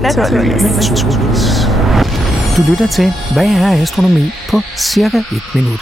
Naturligvis. Du lytter til, hvad er astronomi på cirka et minut.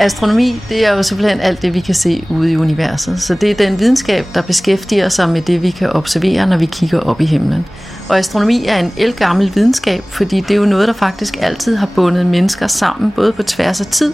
Astronomi, det er jo simpelthen alt det, vi kan se ude i universet. Så det er den videnskab, der beskæftiger sig med det, vi kan observere, når vi kigger op i himlen. Og astronomi er en elgammel videnskab, fordi det er jo noget, der faktisk altid har bundet mennesker sammen, både på tværs af tid,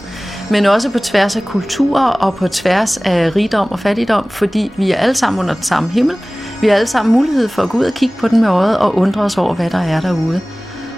men også på tværs af kulturer og på tværs af rigdom og fattigdom, fordi vi er alle sammen under den samme himmel. Vi har alle sammen mulighed for at gå ud og kigge på den med øjet og undre os over, hvad der er derude.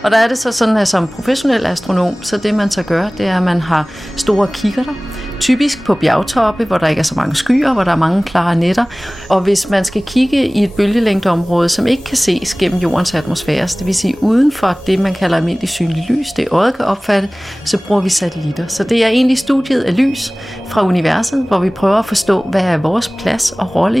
Og der er det så sådan, at som professionel astronom, så det man så gør, det er, at man har store kikkerter, typisk på bjergtoppe, hvor der ikke er så mange skyer, hvor der er mange klare netter. Og hvis man skal kigge i et bølgelængdeområde, som ikke kan ses gennem jordens atmosfære, det vil sige uden for det, man kalder almindelig synlig lys, det øjet kan opfatte, så bruger vi satellitter. Så det er egentlig studiet af lys fra universet, hvor vi prøver at forstå, hvad er vores plads og rolle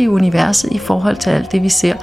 i universet i forhold til alt det, vi ser.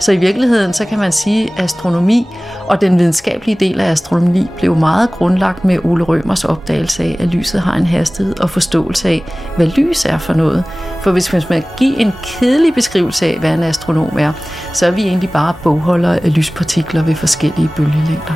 Så i virkeligheden, så kan man sige, at astronomi og den videnskab videnskabelige del af astronomi blev meget grundlagt med Ole Rømers opdagelse af, at lyset har en hastighed og forståelse af, hvad lys er for noget. For hvis man skal give en kedelig beskrivelse af, hvad en astronom er, så er vi egentlig bare bogholdere af lyspartikler ved forskellige bølgelængder.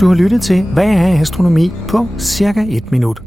Du har lyttet til, hvad er astronomi på cirka et minut.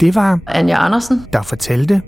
Det var Anja Andersen, der fortalte,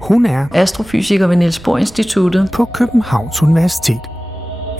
hun er astrofysiker ved Niels Bohr Instituttet. på Københavns Universitet.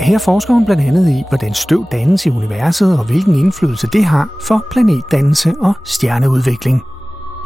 Her forsker hun blandt andet i, hvordan støv dannes i universet og hvilken indflydelse det har for planetdannelse og stjerneudvikling.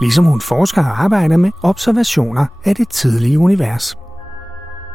Ligesom hun forsker og arbejder med observationer af det tidlige univers.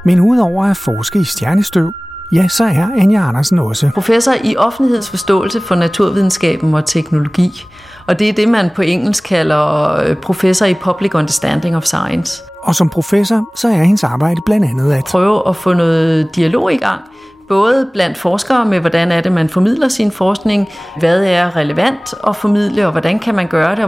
Men udover at forske i stjernestøv, ja, så er Anja Andersen også Professor i offentlighedens forståelse for naturvidenskaben og teknologi. Og det er det, man på engelsk kalder øh, professor i Public Understanding of Science. Og som professor, så er hendes arbejde blandt andet at Prøve at få noget dialog i gang, både blandt forskere med, hvordan er det, man formidler sin forskning, hvad er relevant at formidle, og hvordan kan man gøre det, og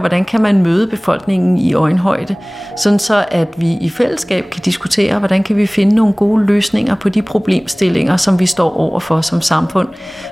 hvordan kan man møde befolkningen i øjenhøjde, sådan så at vi i fællesskab kan diskutere, hvordan kan vi finde nogle gode løsninger på de problemstillinger, som vi står overfor som samfund.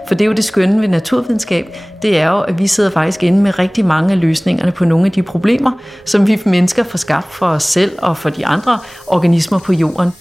For det er jo det skønne ved naturvidenskab, det er jo, at vi sidder faktisk inde med rigtig mange af løsningerne på nogle af de problemer, som vi mennesker får skabt for os selv og for de andre organismer på jorden.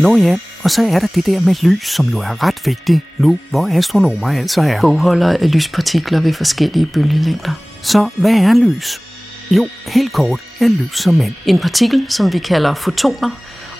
Nå ja, og så er der det der med lys, som jo er ret vigtigt nu, hvor astronomer altså er. Bogholdere af lyspartikler ved forskellige bølgelængder. Så hvad er lys? Jo, helt kort er lys som mand. en partikel, som vi kalder fotoner,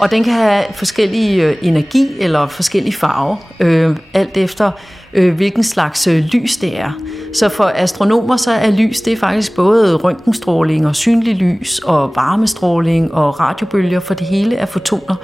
og den kan have forskellige øh, energi eller forskellige farver, øh, alt efter øh, hvilken slags øh, lys det er. Så for astronomer så er lys det er faktisk både røntgenstråling og synlig lys og varmestråling og radiobølger, for det hele er fotoner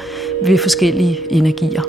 ved forskellige energier.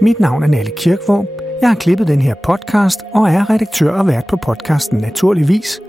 Mit navn er Nalle Kirkvåg. Jeg har klippet den her podcast og er redaktør og vært på podcasten Naturligvis.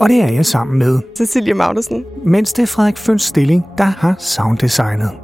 Og det er jeg sammen med, Cecilie Magnussen. mens det er Frederik Føns Stilling, der har sounddesignet.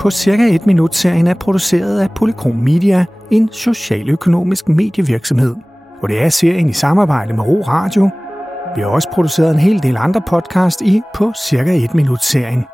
På cirka et minut serien er produceret af Polychrom Media, en socialøkonomisk medievirksomhed. Og det er serien i samarbejde med Ro Radio. Vi har også produceret en hel del andre podcast i på cirka et minut serien.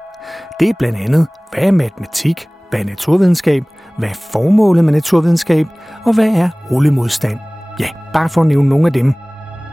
Det er blandt andet, hvad er matematik, hvad er naturvidenskab, hvad er formålet med naturvidenskab, og hvad er rullemodstand. Ja, bare for at nævne nogle af dem.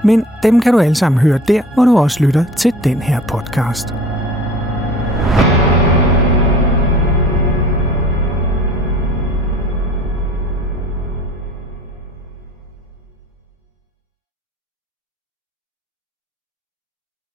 Men dem kan du alle sammen høre der, hvor du også lytter til den her podcast.